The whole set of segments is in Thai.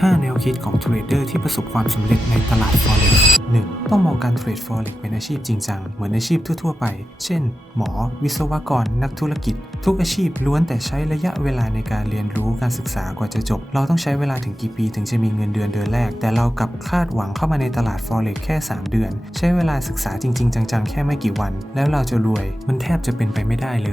5 แนวคิดของเทรดเดอร์ที่ประสบความสำเร็จในตลาด Forex 1. ต้องมองการเทรด Forex เป็นอาชีพจริงจัง เหมือนอาชีพทั่ว ๆ ไป เช่น หมอ วิศวกร นักธุรกิจ ทุกอาชีพล้วนแต่ใช้ระยะเวลาในการเรียนรู้การศึกษากว่าจะจบ เราต้องใช้เวลาถึงกี่ปีถึงจะมีเงินเดือนเดือนแรก แต่เรากลับคาดหวังเข้ามาในตลาด Forex แค่ 3 เดือน ใช้เวลาศึกษาจริง ๆ จัง ๆ แค่ไม่กี่วัน แล้วเราจะรวย มันแทบจะเป็นไปไม่ได้เล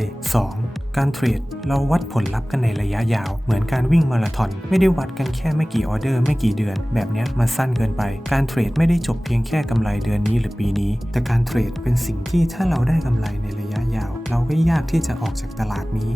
ย 2. การเทรด เราวัดผลลัพธ์กันในระยะยาว เหมือนการวิ่งมาราธอน ไม่ได้วัดกันแค่ไม่กี่ออเดอร์ไม่กี่เดือน แบบนี้มันสั้นเกินไป การเทรดไม่ได้จบเพียงแค่กำไรเดือนนี้หรือปีนี้ แต่การเทรดเป็นสิ่งที่ถ้าเราได้กำไรในระยะยาว เราก็ยากที่จะออกจากตลาดนี้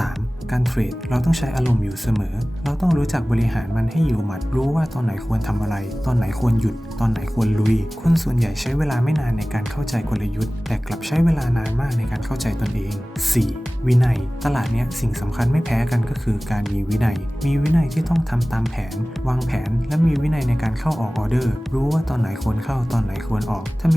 3. การเทรดเราต้องใช้อารมณ์อยู่เสมอ เราต้องรู้จักบริหารมันให้อยู่หมัด รู้ว่าตอนไหนควรทำอะไร ตอนไหนควรหยุด ตอนไหนควรลุย คนส่วนใหญ่ใช้เวลาไม่นานในการเข้าใจกลยุทธ์ แต่กลับใช้เวลานานมากในการเข้าใจตนเอง 4. วินัย ตลาดเนี้ยสิ่งสำคัญไม่แพ้กันก็คือการมีวินัย มีวินัยที่ต้องทำตามแผน วางแผน และมีวินัยในการเข้าออกออเดอร์ รู้ว่าตอนไหนควรเข้า ตอนไหนควรออก ถ้าไ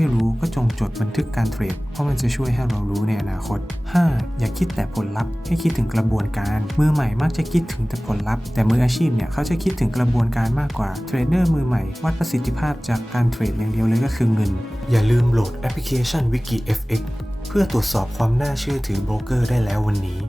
ม่รู้ก็จงจดบันทึกการเทรด เพราะมันจะช่วยให้เรารู้ในอนาคต 5. อย่าคิดแต่ผลลัพธ์ให้คิดถึงกระบวนการ มือใหม่มักจะคิดถึงแต่ผลลัพธ์ แต่มืออาชีพเนี่ยเขาจะคิดถึงกระบวนการมากกว่า เทรดเดอร์มือใหม่ วัดประสิทธิภาพจากการเทรดอย่างเดียวเลยก็คือเงิน อย่าลืมโหลดแอปพลิเคชัน WikiFX เพื่อตรวจสอบความน่าเชื่อถือโบรกเกอร์ได้แล้ววันนี้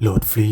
โหลดฟรี